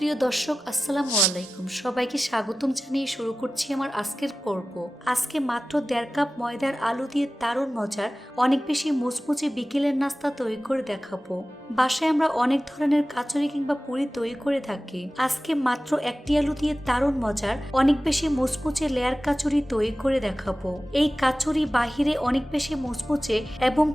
প্রিয় দর্শক, আসসালামু আলাইকুম। সবাইকে স্বাগতম জানিয়ে শুরু করছি আমার আজকের পর্ব। আজকে মাত্র দেড় কাপ ময়দার আলু দিয়ে দারুণ মজার, অনেক বেশি মুচমুচে বিকেলের নাস্তা তৈরি করে দেখাবো। বাসায় আমরা অনেক ধরনের কাচুরি কিংবা পুরি তৈরি করে থাকি। আজকে মাত্র একটি আলু দিয়ে দারুণ মজার, অনেক বেশি মুচমুচে লেয়ার কাচুরি তৈরি করে দেখাবো। এই কাচুরি বাহিরে অনেক বেশি মুচমুচে এবং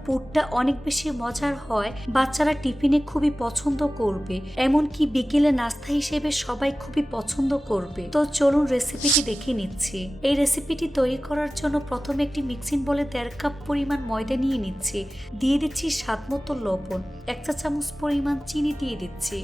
পুরটা অনেক বেশি মজার হয়, বাচ্চারা টিফিনে খুবই পছন্দ করবে। এমনকি বিকেলে নাস্তা হিসেবে সবাই খুবই পছন্দ করবে। তো চলুন রেসিপিটি দেখে নিচ্ছি। এই রেসিপিটি তৈরি করার জন্য প্রথমে একটি মিক্সিং বলে দেড় কাপ পরিমাণ ময়দা নিয়ে নিচ্ছি। দিয়ে দিচ্ছি স্বাদ মতো লবণ, এক চা চামচ পরিমাণ চিনি দিয়ে দিচ্ছি।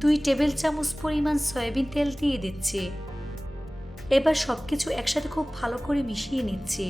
দুই টেবিল চামচ পরিমাণ সয়াবিন তেল দিয়ে দিচ্ছি। এবার সবকিছু একসাথে খুব ভালো করে মিশিয়ে নিচ্ছি।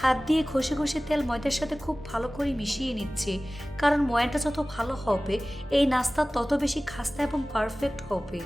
হাত দিয়ে ঘষে ঘষে তেল ময়দার সাথে খুব ভালো করে মিশিয়ে নিচ্ছি। কারণ ময়দাটা যত ভালো হবে, এই নাস্তা তত বেশি খাস্তা এবং পারফেক্ট হবে।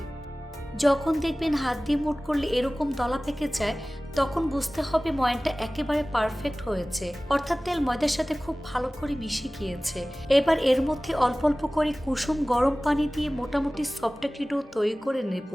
যখন দেখবেন হাত দিয়ে মুট করলে এরকম দলা পেকে যায়, তখন বুঝতে হবে ময়নটা একেবারে পারফেক্ট হয়েছে। অর্থাৎ তেল ময়দার সাথে খুব ভালো করে মিশে গিয়েছে। এবার এর মধ্যে অল্প অল্প করে কুসুম গরম পানি দিয়ে মোটামুটি সফট একটি ডো তৈরি করে নেব।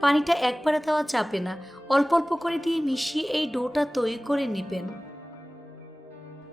পানিটা একবারে দেওয়া যাবে না। অল্প অল্প করে দিয়ে মিশিয়ে এই ডোটা তৈরি করে নেবেন।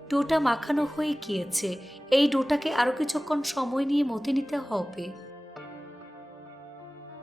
ডোটা মাখানো হয়ে গিয়েছে। এই ডোটাকে আরও কিছুক্ষণ সময় নিয়ে মতে নিতে হবে।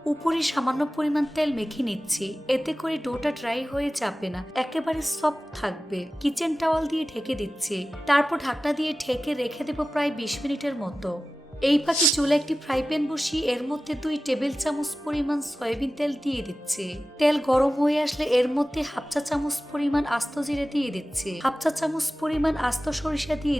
উপরে সামান্য পরিমাণ তেল মেখে নিচ্ছি। এতে করে ডোটা ড্রাই হয়ে যাবে না। একেবারে সফট থাকবে। কিচেন টাওয়াল দিয়ে ঢেকে দিচ্ছি। তারপর ঢাকনা দিয়ে ঢেকে রেখে দেবো প্রায় বিশ মিনিটের মতো। এই পাখি চুলে একটি ফ্রাই প্যান বসিয়ে এর মধ্যে দুই টেবিল চামচ পরিমাণ সয়াবিন তেল দিয়ে দিচ্ছে। তেল গরম হয়ে আসলে এর মধ্যে হাফ চা চামচ পরিমাণ আস্ত জিরে দিয়ে দিচ্ছে। হাফ চা চামচ পরিমাণ আস্ত সরিষা দিয়ে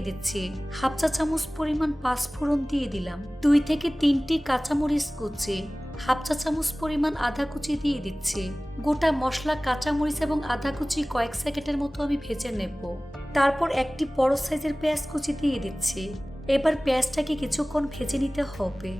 দিচ্ছে। হাফ চা চামচ পরিমাণ পাঁচ ফোড়ন দিয়ে দিলাম। দুই থেকে তিনটি কাঁচামরিচ কুচি। হাফ চা চামচ পরিমাণ আদা কুচি দিয়ে দিচ্ছে। গোটা মশলা, কাঁচামরিচ এবং আদা কুচি কয়েক সেকেন্ডের মতো আমি ভেজে নেব। তারপর একটি বড় সাইজের পেঁয়াজ কুচি দিয়ে দিচ্ছি। এবার পেঁয়াজটাকে কিছুক্ষণ ভেজে নিতে হবে।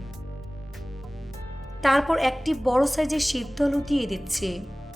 তারপর একটি বড় সাইজের সিদ্ধ আলু দিয়ে দিচ্ছে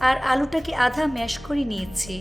আর আলুটাকে আধা ম্যাশ করে নিয়েছি।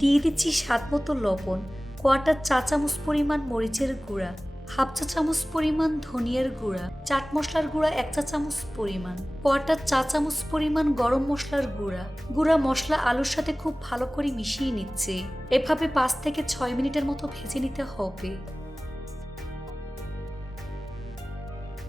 দিয়ে দিচ্ছি স্বাদ মতো লবণ, কোয়াটার চা চামচ পরিমাণ মরিচের গুঁড়া, হাফ চা চামচ পরিমাণ ধনিয়ার গুঁড়া, চাট মশলার গুঁড়া এক চা চামচ পরিমাণ, কোয়াটার চা চামচ পরিমাণ গরম মশলার গুঁড়া। গুঁড়া মশলা আলুর সাথে খুব ভালো করে মিশিয়ে নিচ্ছে। এভাবে পাঁচ থেকে ছয় মিনিটের মতো ভেজে নিতে হবে।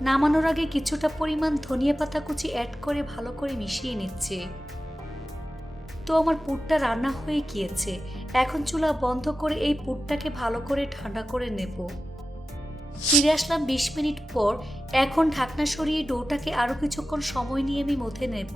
নামানোর আগে কিছুটা পরিমাণ ধনিয়া পাতা কুচি অ্যাড করে ভালো করে মিশিয়ে নিচ্ছে। তো আমার পুরটা রান্না হয়ে গিয়েছে। এখন চুলা বন্ধ করে এই পুরটাকে ভালো করে ঠান্ডা করে নেব। ফিরে আসলাম বিশ মিনিট পর। এখন ঢাকনা সরিয়ে ডোটাকে আরও কিছুক্ষণ সময় নিয়ে আমি মধ্যে নেব।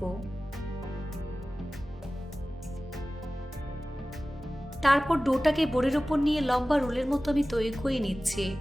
তারপর ডোটাকে বোর্ডের ওপর নিয়ে লম্বা রোলের মতো আমি তৈরি করে নিচ্ছি।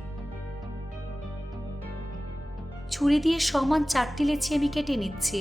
ছুরি দিয়ে সমান চারটি লেচি আমি কেটে নিচ্ছি।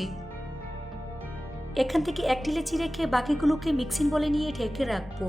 এখান থেকে একটি লেচি রেখে বাকিগুলোকে মিক্সিং বলে নিয়ে ঢেকে রাখব।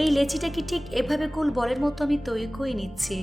এই লেচিটাকে ঠিক এভাবে গোল বলের মতো আমি তৈরি করে নিচ্ছি।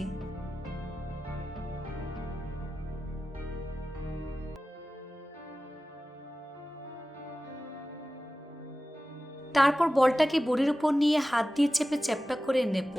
তারপর বলটাকে বড়ির উপর নিয়ে হাত দিয়ে চেপে চ্যাপটা করে নেব।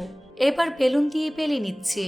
এবার বেলুন দিয়ে বেলে নিচ্ছে।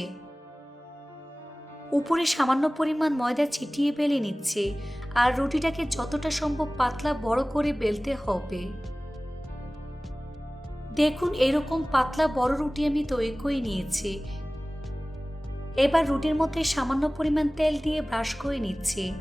উপরে সামান্য পরিমাণ ময়দা ছিটিয়ে বেলে নিচ্ছে আর রুটিটাকে যতটা সম্ভব পাতলা বড় করে বেলতে হবে। দেখুন, এরকম পাতলা বড় রুটি আমি তৈরি করে নিয়েছি। এবার রুটির মধ্যে সামান্য পরিমাণ তেল দিয়ে ব্রাশ করে নিচ্ছি।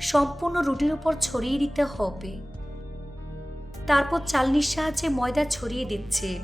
সম্পূর্ণ রুটির উপর ছড়িয়ে দিতে হবে। তারপর চালনির সাহায্যে ময়দা ছড়িয়ে দিচ্ছে।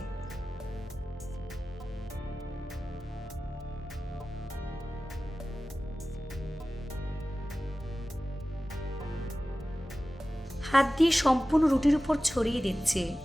হাত দিয়ে সম্পূর্ণ রুটির উপর ছড়িয়ে দিচ্ছে।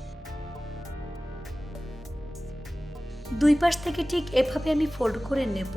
দুই পাশ থেকে ঠিক এভাবে আমি ফোল্ড করে নেব।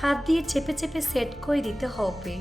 হাত দিয়ে চেপে চেপে সেট করে দিতে হবে।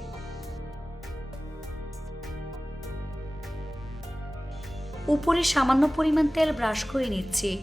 উপরে সামান্য পরিমাণ তেল ব্রাশ করে নিচ্ছে।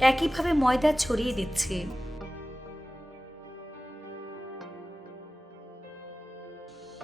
একইভাবে ময়দা ছড়িয়ে দিচ্ছে।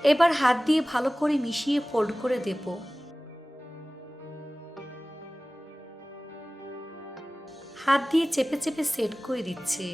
এবার হাত দিয়ে ভালো করে মিশিয়ে ফোল্ড করে দেব। হাত দিয়ে চেপে চেপে সেট করে দিচ্ছে।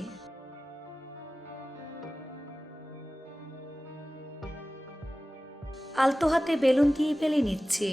আলতো হাতে বেলুন দিয়ে বেলে নিচ্ছে।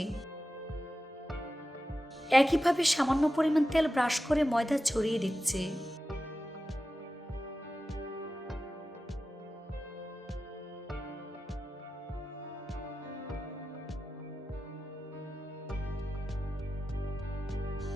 একইভাবে সামান্য পরিমাণ তেল ব্রাশ করে ময়দা ছড়িয়ে দিচ্ছে।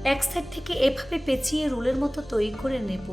এক সাইড থেকে এভাবে পেঁচিয়ে রোলের মতো তৈরি করে নেব।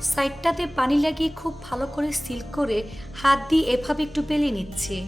সাইডটাতে পানি লাগিয়ে খুব ভালো করে সিল করে হাত দিয়ে এভাবে একটু বেলে নিচ্ছে।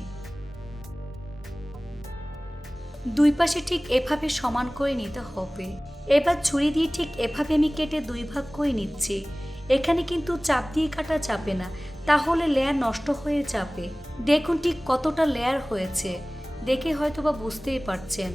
দুই পাশে ঠিক এভাবে সমান করে নিতে হবে। এবার ছুরি দিয়ে ঠিক এভাবে আমি কেটে দুই ভাগ করে নিচ্ছি। এখানে কিন্তু চাপ দিয়ে কাটা যাবে না। তাহলে লেয়ার নষ্ট হয়ে যাবে। দেখুন ঠিক কতটা লেয়ার হয়েছে। দেখে হয়তো বা বুঝতেই পারছেন।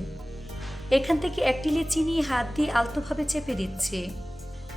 এখান থেকে একটি লেচি নিয়ে হাত দিয়ে আলতোভাবে চেপে দিচ্ছে।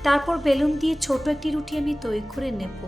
তারপর বেলুন দিয়ে ছোট একটি রুটি আমি তৈরি করে নেব।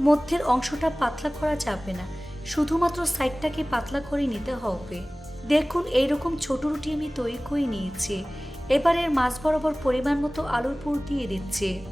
মধ্যের অংশটা পাতলা করা যাবে না। শুধুমাত্র সাইডটাকে পাতলা করে নিতে হবে। দেখুন এইরকম ছোট রুটি আমি তৈরি করে নিয়েছি। এবার এর মাছ বরাবর পরিমাণ মতো আলুর পুর দিয়ে দিচ্ছে।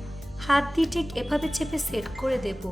হাত দিয়ে ঠিক এভাবে চেপে সেট করে দেব।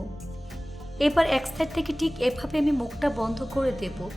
এবার এক সাইড থেকে ঠিক এভাবে আমি মুখটা বন্ধ করে দেব।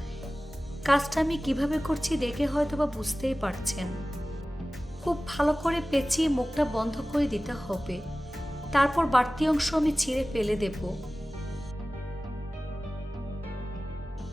কাজটা আমি কীভাবে করছি দেখে হয়তো বা বুঝতেই পারছেন। খুব ভালো করে পেঁচিয়ে মুখটা বন্ধ করে দিতে হবে। তারপর বাড়তি অংশ আমি ছিঁড়ে ফেলে দেব।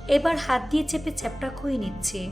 এবার হাত দিয়ে চেপে চ্যাপটা করে নিচ্ছে।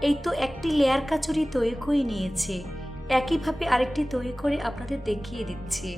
এই তো একটি লেয়ার কাচুরি তৈরি করে নিয়েছে। একইভাবে আরেকটি তৈরি করে আপনাদের দেখিয়ে দিচ্ছি।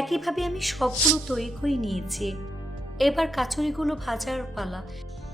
একইভাবে আমি সবগুলো তৈরি করে নিয়েছি। এবার কাচুরিগুলো ভাজার পালা।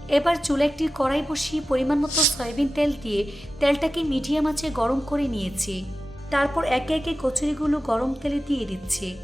এবার চুলে একটি কড়াই বসিয়ে পরিমাণ মতো সয়াবিন তেল দিয়ে তেলটাকে মিডিয়াম আঁচে গরম করে নিয়েছি। তারপর একে একে কচুরিগুলো গরম তেলে দিয়ে দিচ্ছি।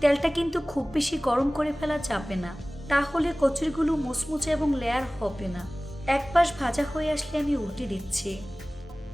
তেলটা কিন্তু খুব বেশি গরম করে ফেলা যাবে না। তাহলে কচুরিগুলো মুচমুচে এবং লেয়ার হবে না। এক পাশ ভাজা হয়ে আসলে আমি উল্টে দিচ্ছি।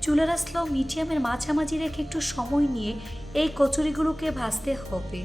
চুলার আসলেও মিডিয়ামের মাঝামাঝি রেখে একটু সময় নিয়ে এই কচুরিগুলোকে ভাজতে হবে।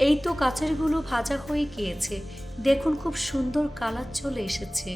এই তো কাচারিগুলো ভাজা হয়ে গিয়েছে। দেখুন খুব সুন্দর কালার চলে এসেছে।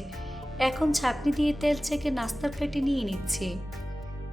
এখন ছাঁকনি দিয়ে তেল চেকে নাস্তার প্লেটে নিয়ে নিচ্ছে।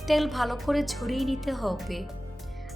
তেল ভালো করে ঝরিয়ে নিতে হবে।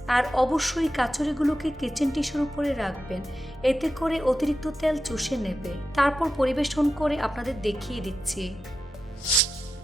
আর অবশ্যই কাচুরিগুলোকে কিচেন টিস্যুর উপরে রাখবেন। এতে করে অতিরিক্ত তেল চুষে নেবে। তারপর পরিবেশন করে আপনাদের দেখিয়ে দিচ্ছি।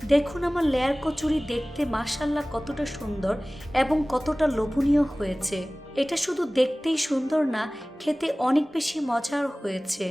দেখুন আমার লেয়ার কচুরি দেখতে মাশাল্লাহ কতটা সুন্দর এবং কতটা লোভনীয় হয়েছে। এটা শুধু দেখতেই সুন্দর না, খেতে অনেক বেশি মজার হয়েছে।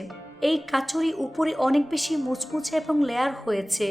এই কাচুরি উপরে অনেক বেশি মুচমুচে এবং লেয়ার হয়েছে,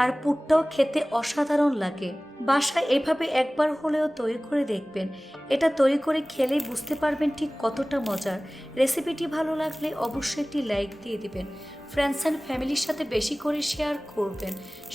আর পুরটাও খেতে অসাধারণ লাগে। বাসায় এভাবে একবার হলেও তৈরি করে দেখবেন। এটা তৈরি করে খেলেই বুঝতে পারবেন ঠিক কতটা মজার। রেসিপিটি ভালো লাগলে অবশ্যই একটি লাইক দিয়ে দিবেন। ফ্রেন্ডস অ্যান্ড ফ্যামিলির সাথে বেশি করে শেয়ার করবেন।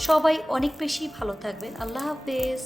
সবাই অনেক বেশি ভালো থাকবেন। আল্লাহ হাফেজ।